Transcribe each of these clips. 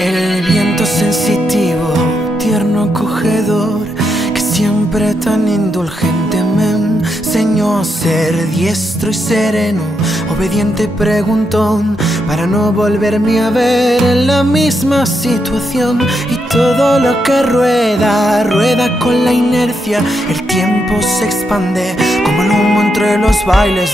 El viento sensitivo, tierno acogedor, que siempre tan indulgente me enseñó a ser diestro y sereno, obediente preguntón, para no volverme a ver en la misma situación. Y todo lo que rueda, rueda con la inercia, el tiempo se expande como el humo entre los bailes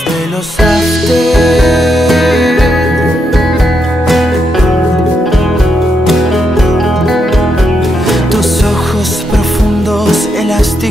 de los after.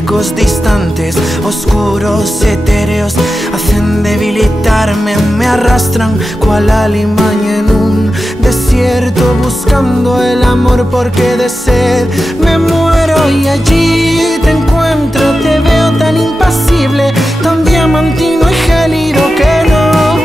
Distantes, oscuros, etéreos, hacen debilitarme, me arrastran cual alimaña en un desierto, buscando el amor porque de sed me muero y allí te encuentro, te veo tan impasible, tan diamantino y gélido que no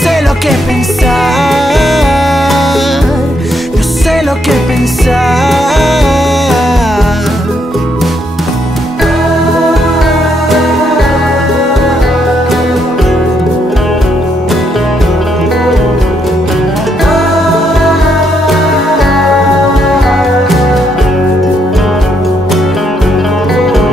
sé lo que pensar, no sé lo que pensar.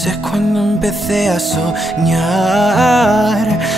No sé cuándo empecé a soñar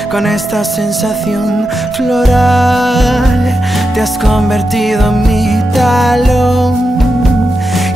con esta sensación floral. Te has convertido en mi talón.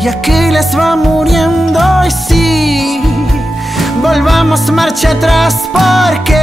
Y aquí les va muriendo y sí, volvamos marcha atrás porque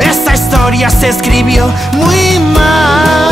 esta historia se escribió muy mal.